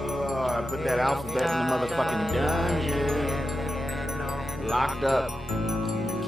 Oh, I put that alphabet in the motherfucking dungeon. Locked up.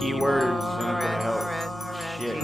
Keywords ain't gonna help. Shit.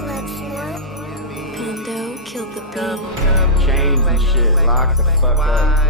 Pando killed the bee. Chains and shit. Lock the fuck up.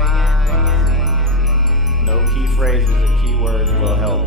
No key phrases or keywords will help.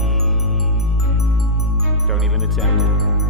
Don't even attempt it.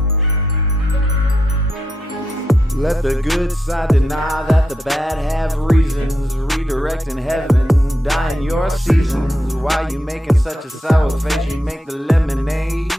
Let the good side deny that the bad have reasons. Redirecting heaven, dying your seasons. Why you making such a sour face? You make the lemonade.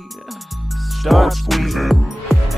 Start squeezing.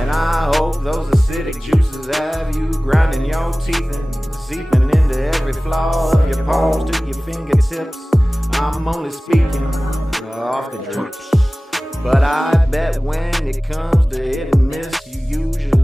And I hope those acidic juices have you grinding your teeth and seeping into every flaw of your palms to your fingertips. I'm only speaking off the drips. But I bet when it comes to hit and miss, you usually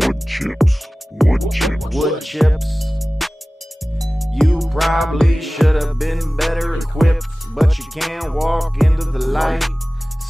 Wood chips. Wood chips. Wood chips. You probably should have been better equipped, but you can't walk into the light.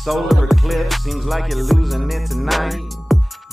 Solar eclipse seems like you're losing it tonight.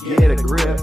Get a grip,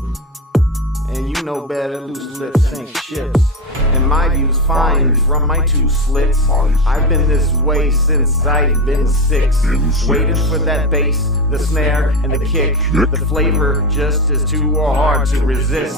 and you know better. Loose lips sink ships. And my view's fine from my two slits. I've been this way since I've been six. Waiting for that bass, the snare, and the kick. The flavor just is too hard to resist.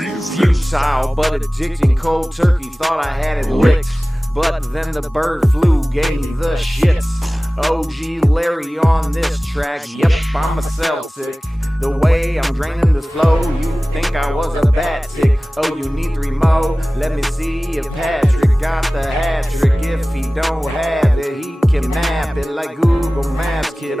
Futile but addicting cold turkey. Thought I had it licked. But then the bird flu gave me the shits. OG Larry on this track. Yep, I'm a Celtic. The way I'm draining this flow, you think I was a bat tick. Oh, you need three more. Let me see if Patrick got the hat trick. If he don't have it, he can map it like Google Maps. Kid,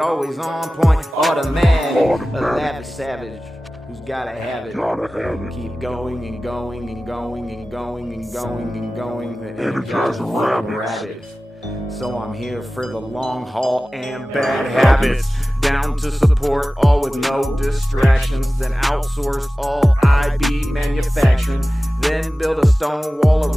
always on point, automatic. A lavish savage who's gotta have it. Gotta have it. Keep going and going and going and going and going and going. The Energizer rabbit. So I'm here for the long haul and bad habits. Down to support all with no distractions. Then outsource all IB manufacturing. Then build a stone wall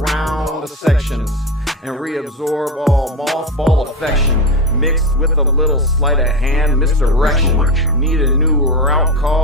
around the sections. And reabsorb all mothball affection. Mixed with a little sleight of hand misdirection. Need a new route, call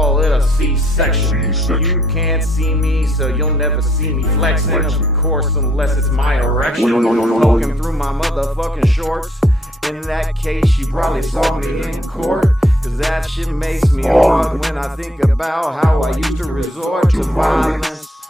C-section. You can't see me, so you'll never see me flexing. Of course, unless it's my erection. Poking through my motherfucking shorts. In that case, you probably saw me in court. Cause that shit makes me hard when I think about how I used to resort to violence.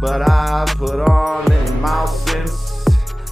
But I put on many miles since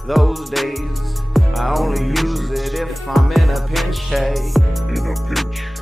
those days. I only use it if I'm in a pinch, hey. In a pinch.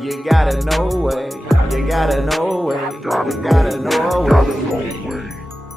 You gotta know way, you gotta know way, you Gotta know. gotta know Gotta way.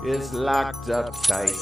It's locked up tight.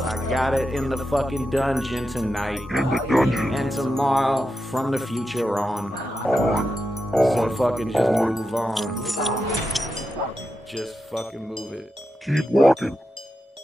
I got it in the fucking dungeon tonight. In the dungeon. And tomorrow, from the future on. On. So fucking just move on. Just fucking move it. Keep walking.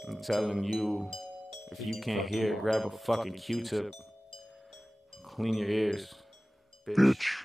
I'm telling you, if you can't hear, grab a fucking Q-tip. Clean your ears. Bitch. Bitch.